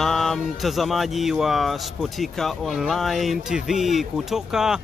na mtazamaji wa Sportika Online TV kutoka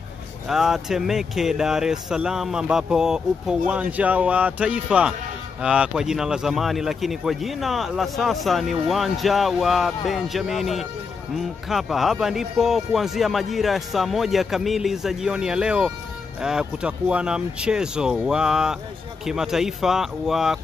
uh, Temeke, Dar es Salaam, ambapo upo uwanja wa Taifa uh, kwa jina la zamani, lakini kwa jina la sasa ni uwanja wa Benjamin Mkapa. Hapa ndipo kuanzia majira ya saa moja kamili za jioni ya leo uh, kutakuwa na mchezo wa kimataifa wa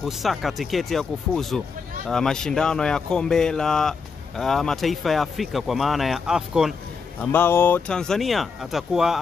kusaka tiketi ya kufuzu uh, mashindano ya kombe la uh, mataifa ya Afrika kwa maana ya AFCON ambao Tanzania atakuwa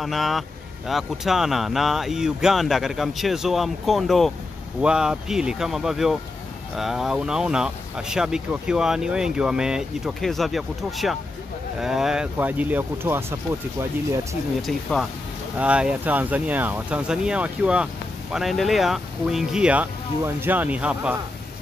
anakutana uh, na Uganda katika mchezo wa mkondo wa pili. Kama ambavyo uh, unaona mashabiki wakiwa ni wengi wamejitokeza vya kutosha uh, kwa ajili ya kutoa sapoti kwa ajili ya timu ya taifa uh, ya Tanzania. Watanzania wakiwa wanaendelea kuingia viwanjani hapa.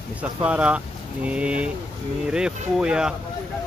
Misafara ni mirefu ya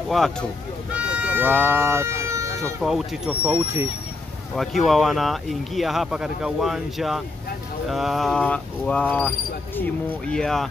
watu wa tofauti tofauti wakiwa wanaingia hapa katika uwanja uh, wa timu ya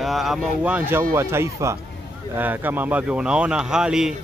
uh, ama uwanja huu wa Taifa uh, kama ambavyo unaona hali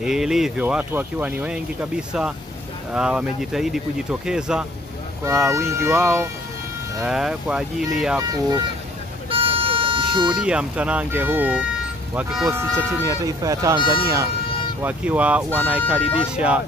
ilivyo, watu wakiwa ni wengi kabisa uh, wamejitahidi kujitokeza kwa wingi wao uh, kwa ajili ya kushuhudia mtanange huu wa kikosi cha timu ya taifa ya Tanzania wakiwa wanaikaribisha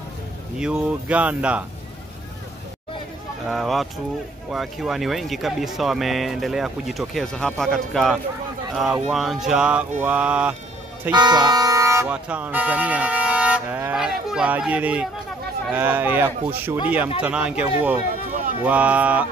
Uganda. Uh, watu wakiwa ni wengi kabisa wameendelea kujitokeza hapa katika uwanja uh, wa taifa wa Tanzania uh, kwa ajili uh, ya kushuhudia mtanange huo wa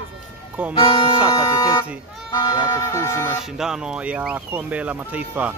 kusaka tiketi ya kufuzu mashindano ya kombe la mataifa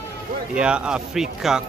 ya Afrika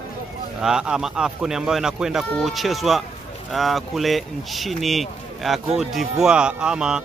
uh, ama AFCON ambayo inakwenda kuchezwa uh, kule nchini uh, Cote d'Ivoire ama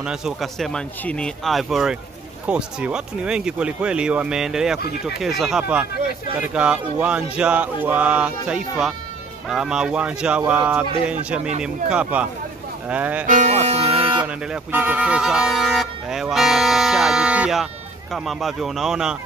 unaweza ukasema nchini Ivory Coast. Watu ni wengi kweli kweli, wameendelea kujitokeza hapa katika uwanja wa taifa ama uwanja wa Benjamin Mkapa. Eh, watu ni wanaendelea kujitokeza. Eh, wahamasishaji pia kama ambavyo unaona.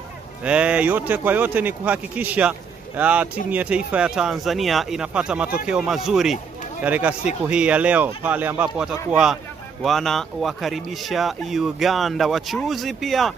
Eh, yote kwa yote ni kuhakikisha a, timu ya taifa ya Tanzania inapata matokeo mazuri katika siku hii ya leo pale ambapo watakuwa wanawakaribisha Uganda. Wachuuzi pia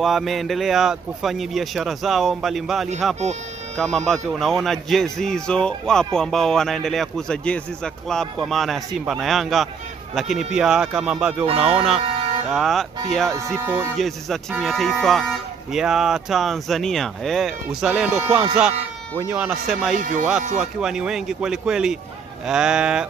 wameendelea kufanya biashara zao mbalimbali mbali hapo kama ambavyo unaona jezi hizo, wapo ambao wanaendelea kuuza jezi za club kwa maana ya Simba na Yanga, lakini pia kama ambavyo unaona uh, pia zipo jezi za timu ya taifa ya Tanzania. Eh, uzalendo kwanza, wenyewe wanasema hivyo, watu wakiwa ni wengi kweli kweli, eh,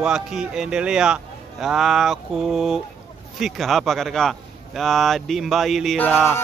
wakiendelea uh, kufika hapa katika uh, dimba hili la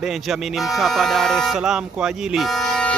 Benjamin Mkapa, Dar es Salaam kwa ajili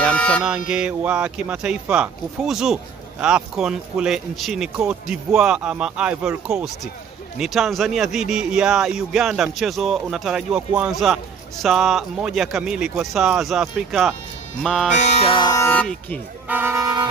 ya mtanange wa kimataifa kufuzu AFCON kule nchini Cote d'Ivoire ama Ivory Coast. Ni Tanzania dhidi ya Uganda. Mchezo unatarajiwa kuanza saa moja kamili kwa saa za Afrika Mashariki.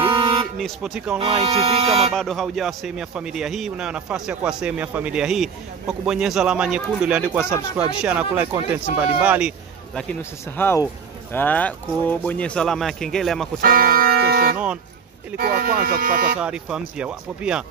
Hii ni Sportika Online TV. Kama bado haujawa sehemu ya familia hii, unayo nafasi ya kuwa sehemu ya familia hii kwa kubonyeza alama nyekundu iliyoandikwa subscribe, share na kulike contents mbalimbali, lakini usisahau uh, kubonyeza alama ya kengele ama kutana ilikuwa kwanza kupata taarifa mpya. Wapo pia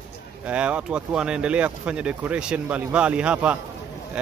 uh, watu wakiwa wanaendelea kufanya decoration mbalimbali hapa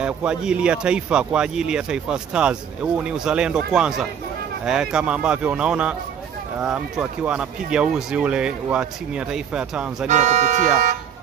uh, kwa ajili ya taifa, kwa ajili ya Taifa Stars. Huu ni uzalendo kwanza. Uh, kama ambavyo unaona uh, mtu akiwa anapiga uzi ule wa timu ya taifa ya Tanzania kupitia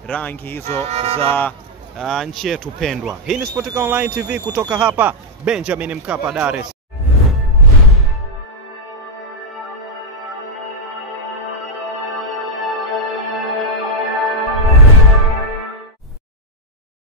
rangi hizo za uh, nchi yetu pendwa. Hii ni Sportica Online TV kutoka hapa Benjamin Mkapa, Dar es